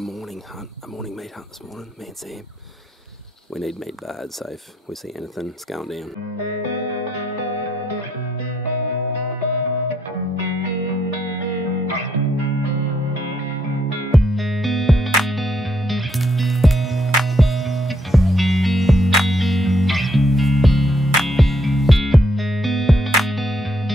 morning hunt, a morning meat hunt this morning, me and Sam. We need meat bad safe. We see anything, scale down.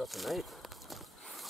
Got meat.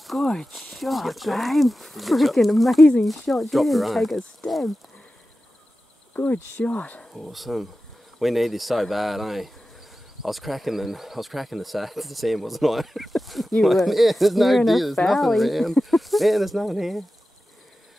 Good shot, babe. Freaking amazing shot. Dropped didn't take a step. Good shot. Awesome. We need this so bad, eh? I was cracking the I was cracking the Sam, wasn't I? You were. man, there's no you're in a deer, there's nothing around. man, there's nothing here.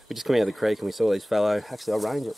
We just come out of the creek and we saw these fallow. Actually, I'll range it.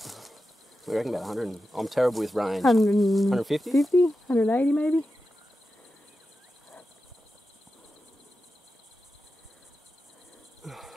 We reckon about 100. I'm terrible with range. 150? 150? 180 maybe?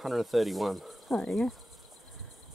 Hundred and thirty-one. Oh, there you go.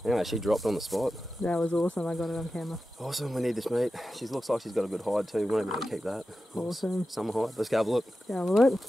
Anyway, she dropped on the spot. That was awesome. I got it on camera. Awesome, we need this meat. She looks like she's got a good hide too. We won't be able to keep that. Awesome. Summer hide. Let's go have a look. Go have a look.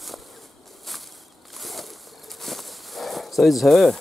So this is her,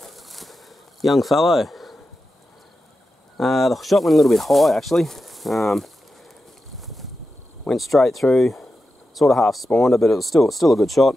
young fellow. Uh, the shot went a little bit high actually. Um, went straight through, sort of half spined her, but it was still still a good shot.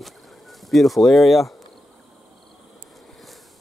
Beautiful area.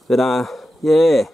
But uh, yeah.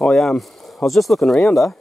I um, I was just looking around her,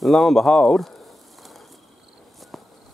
and lo and behold,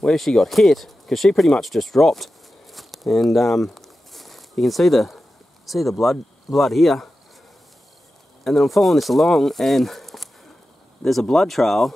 where she got hit, because she pretty much just dropped, and um, you can see the see the blood blood here. And then I'm following this along and there's a blood trail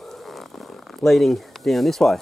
leading down this way.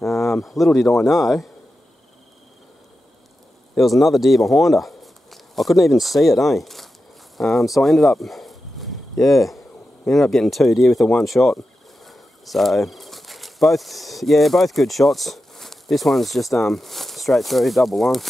Um, little did I know there was another deer behind her I couldn't even see it eh um, so I ended up yeah we ended up getting two deer with the one shot so both yeah both good shots this one's just um, straight through double lung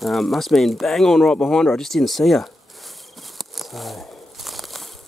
um, must have been bang on right behind her. I just didn't see her. So,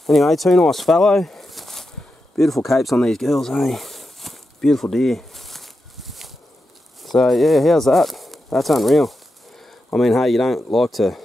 anyway, two nice fallow. Beautiful capes on these girls, eh? Beautiful deer. So yeah, how's that? That's unreal. I mean, hey, you don't like to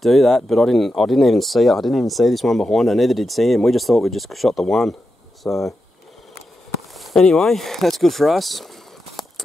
do that, but I didn't. I didn't even see her. I didn't even see this one behind her. Neither did Sam. We just thought we just shot the one. So anyway, that's good for us.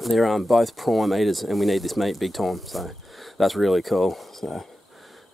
They're um, both prime eaters, and we need this meat big time. So that's really cool. So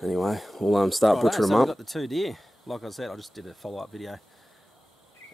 anyway, we'll um, start Righto, butchering so them we up. got the two deer. Like I said, I just did a follow-up video.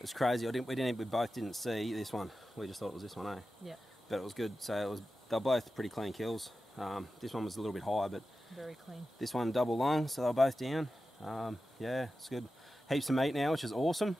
It's crazy. I didn't. We didn't. We both didn't see this one. We just thought it was this one, eh? Yeah. But it was good. So it was. They're both pretty clean kills. Um, this one was a little bit higher, but Very clean. this one double lung, so they're both down. Um, yeah, it's good. Heaps of meat now, which is awesome.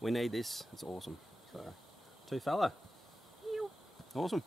We need this. It's awesome. So, two fallow. Awesome.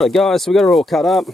Right, guys, so we got it all cut up.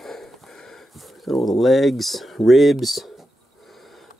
Got all the legs, ribs,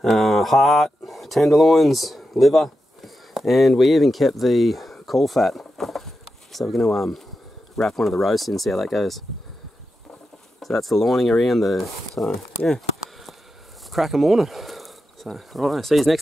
uh, heart, tenderloins, liver, and we even kept the caul fat. So we're going to um, wrap one of the roasts in, see how that goes. So that's the lining around the. So yeah, crack a morning. So right, see you next.